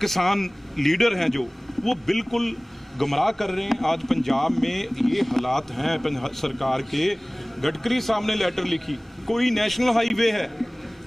किसान लीडर हैं जो, वो बिल्कुल गुमराह कर रहे हैं। आज पंजाब में ये हालात हैं सरकार के। गडकरी साहब ने लेटर लिखी, कोई नेशनल हाईवे है,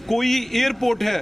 कोई एयरपोर्ट है,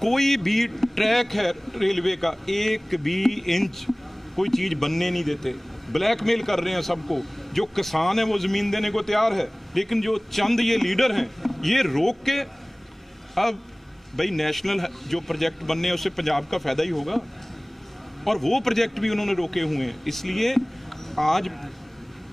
कोई भी ट्रैक है रेलवे का, एक भी इंच कोई चीज़ बनने नहीं देते। ब्लैकमेल कर रहे हैं सबको। जो किसान है, वो ज़मीन देने को तैयार है, लेकिन जो चंद ये लीडर हैं, ये रोक के अब भाई नेशनल जो प्रोजेक्ट बनने उससे पंजाब का फ़ायदा ही होगा। और वो प्रोजेक्ट भी उन्होंने रोके हुए हैं। इसलिए आज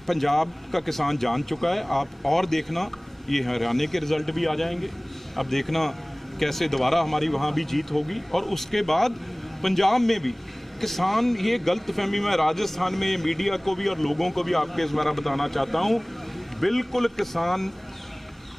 पंजाब का किसान जान चुका है। आप और देखना, ये हरियाणा के रिज़ल्ट भी आ जाएँगे। अब देखना कैसे दोबारा हमारी वहाँ भी जीत होगी। और उसके बाद पंजाब में भी किसान, ये गलत फहमी मैं, राजस्थान में मीडिया को भी और लोगों को भी आपके इस बारे बताना चाहता हूँ। बिल्कुल किसान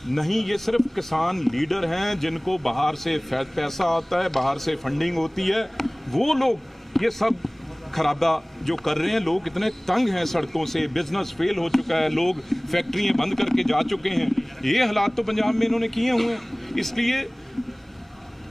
नहीं, ये सिर्फ़ किसान लीडर हैं जिनको बाहर से पैसा आता है, बाहर से फंडिंग होती है। वो लोग, ये सब खराबा जो कर रहे हैं, लोग इतने तंग हैं सड़कों से बिज़नेस फेल हो चुका है, लोग फैक्ट्रियाँ बंद करके जा चुके हैं। ये हालात तो पंजाब में इन्होंने किए हुए हैं। इसलिए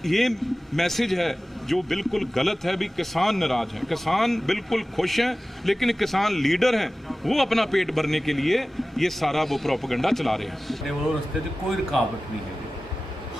ये मैसेज है जो बिल्कुल गलत है भी किसान नाराज हैं किसान बिल्कुल खुश हैं लेकिन किसान लीडर हैं वो अपना पेट भरने के लिए ये सारा वो प्रोपगंडा चला रहे हैं ਤੇ ਉਹ ਰਸਤੇ 'ਚ ਕੋਈ ਰੁਕਾਵਟ ਨਹੀਂ ਹੈਗੀ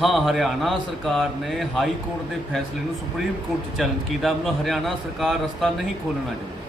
ਹਾਂ ਹਰਿਆਣਾ ਸਰਕਾਰ ਨੇ ਹਾਈ ਕੋਰਟ ਦੇ ਫੈਸਲੇ ਨੂੰ ਸੁਪਰੀਮ ਕੋਰਟ 'ਚ ਚੈਲੰਜ ਕੀਤਾ ਮਤਲਬ ਹਰਿਆਣਾ ਸਰਕਾਰ ਰਸਤਾ ਨਹੀਂ ਖੋਲਣਾ ਚਾਹੁੰਦੀ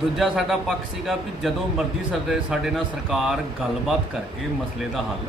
ਦੂਜਾ ਸਾਡਾ ਪੱਖ ਸੀਗਾ ਵੀ ਜਦੋਂ ਮਰਜ਼ੀ ਸਾਡੇ ਸਾਡੇ ਨਾਲ ਸਰਕਾਰ ਗੱਲਬਾਤ ਕਰਕੇ ਮਸਲੇ ਦਾ ਹੱਲ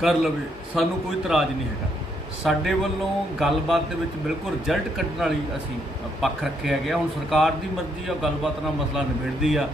ਕਰ ਲਵੇ ਸਾਨੂੰ ਕੋਈ ਇਤਰਾਜ਼ ਨਹੀਂ ਹੈਗਾ ਸਾਡੇ ਵੱਲੋਂ ਗੱਲਬਾਤ ਦੇ ਵਿੱਚ ਬਿਲਕੁਲ ਰਿਜ਼ਲਟ ਕੱਢਣ ਵਾਲੀ ਅਸੀਂ ਪੱਖ ਰੱਖਿਆ ਗਿਆ। ਹੁਣ ਸਰਕਾਰ ਦੀ ਮਰਜ਼ੀ ਆ ਗੱਲਬਾਤ ਨਾਲ ਮਸਲਾ ਨਿਬੇੜਦੀ ਆ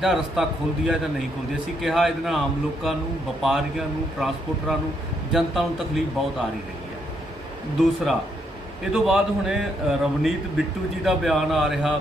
ਜਾਂ ਰਸਤਾ ਖੁੱਲਦੀ ਆ ਜਾਂ ਨਹੀਂ ਖੁੱਲਦੀ। ਅਸੀਂ ਕਿਹਾ ਇਹਦੇ ਨਾਲ ਆਮ ਲੋਕਾਂ ਨੂੰ ਵਪਾਰੀਆਂ ਨੂੰ ਟਰਾਂਸਪੋਰਟਰਾਂ ਨੂੰ ਜਨਤਾ ਨੂੰ ਤਕਲੀਫ ਬਹੁਤ ਆ ਰਹੀ ਰਹੀ ਹੈ ਦੂਸਰਾ ਇਹ ਤੋਂ ਬਾਅਦ ਹੁਣੇ ਰਵਨੀਤ ਬਿੱਟੂ ਜੀ ਦਾ ਬਿਆਨ ਆ ਰਿਹਾ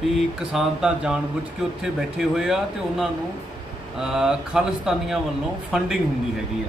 ਵੀ ਕਿਸਾਨ ਤਾਂ ਜਾਣਬੁੱਝ ਕੇ ਉੱਥੇ ਬੈਠੇ ਹੋਏ ਆ ਤੇ ਉਹਨਾਂ ਨੂੰ ਅ, ਖਾਲਿਸਤਾਨੀਆਂ ਵੱਲੋਂ ਫੰਡਿੰਗ ਹੁੰਦੀ ਹੈਗੀ ਆ।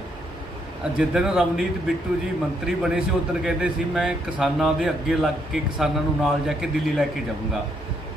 ਜਿੱਦਣ ਰਵਨੀਤ ਬਿੱਟੂ ਜੀ ਮੰਤਰੀ ਬਣੇ ਸੀ ਉਦੋਂ ਕਹਿੰਦੇ ਸੀ, ਮੈਂ ਕਿਸਾਨਾਂ ਦੇ ਅੱਗੇ ਲੱਗ ਕੇ ਕਿਸਾਨਾਂ ਨੂੰ ਨਾਲ ਜਾ ਕੇ ਦਿੱਲੀ ਲੈ ਕੇ ਜਾਊਂਗਾ।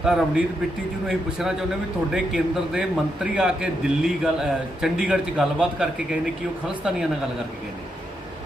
ਤਾਂ ਰਵਨੀਤ ਬਿੱਟੂ ਜੀ ਨੂੰ ਅਸੀਂ ਪੁੱਛਣਾ ਚਾਹੁੰਦੇ ਵੀ ਤੁਹਾਡੇ ਕੇਂਦਰ ਦੇ ਮੰਤਰੀ ਆ ਕੇ ਦਿੱਲੀ ਗੱਲ ਚੰਡੀਗੜ੍ਹ 'ਚ ਗੱਲਬਾਤ ਕਰਕੇ ਕਹਿੰਦੇ ਕਿ ਉਹ ਖਾਲਿਸਤਾਨੀਆਂ ਨਾਲ ਗੱਲ ਕਰਕੇ ਕਹਿੰਦੇ ਨੇ?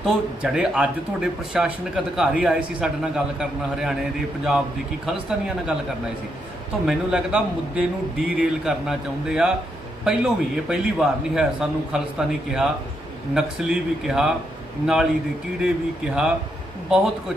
ਤੋ ਜਿਹੜੇ ਅੱਜ ਤੁਹਾਡੇ ਪ੍ਰਸ਼ਾਸਨਿਕ ਅਧਿਕਾਰੀ ਆਏ ਸੀ ਸਾਡੇ ਨਾਲ ਗੱਲ ਕਰਨ, ਹਰਿਆਣੇ ਦੇ, ਪੰਜਾਬ ਦੇ, ਕੀ ਖਾਲਿਸਤਾਨੀਆਂ ਨਾਲ ਗੱਲ ਕਰਨਾ ਆਏ ਸੀ? ਤਾਂ ਮੈਨੂੰ ਲੱਗਦਾ ਮੁੱਦੇ ਨੂੰ ਡੀਰੇਲ ਕਰਨਾ ਚਾਹੁੰਦੇ ਆ। ਪਹਿਲੋਂ ਵੀ, ਇਹ ਪਹਿਲੀ ਵਾਰ ਨਹੀਂ ਹੈ ਸਾਨੂੰ ਖਾਲਿਸਤਾਨੀ ਕਿਹਾ ਨਕਸਲੀ ਵੀ ਕਿਹਾ, ਨਾਲੀ ਦੇ ਕੀੜੇ ਵੀ ਕਿਹਾ, ਬਹੁਤ ਕੁਝ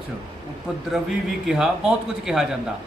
ਉਪਦਰਵੀ ਵੀ ਕਿਹਾ, ਬਹੁਤ ਕੁਝ ਕਿਹਾ ਜਾਂਦਾ।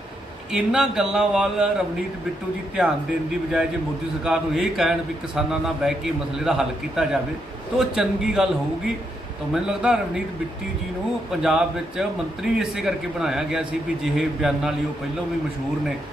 ਇਹਨਾਂ ਗੱਲਾਂ ਵੱਲ ਰਵਨੀਤ ਬਿੱਟੂ ਜੀ ਧਿਆਨ ਦੇਣ ਦੀ ਬਜਾਏ ਜੇ ਮੋਦੀ ਸਰਕਾਰ ਨੂੰ ਇਹ ਕਹਿਣ ਵੀ ਕਿਸਾਨਾਂ ਨਾਲ ਬਹਿ ਕੇ ਮਸਲੇ ਦਾ ਹੱਲ ਕੀਤਾ ਜਾਵੇ, ਤਾਂ ਉਹ ਚੰਗੀ ਗੱਲ ਹੋਊਗੀ। ਤਾਂ ਮੈਨੂੰ ਲੱਗਦਾ ਰਵਨੀਤ ਬਿੱਟੂ ਜੀ ਨੂੰ ਪੰਜਾਬ ਵਿੱਚ ਮੰਤਰੀ ਵੀ ਇਸੇ ਕਰਕੇ ਬਣਾਇਆ ਗਿਆ ਸੀ ਵੀ ਜਿਹੇ ਬਿਆਨਾਂ ਲਈ ਉਹ ਪਹਿਲਾਂ ਵੀ ਮਸ਼ਹੂਰ ਨੇ।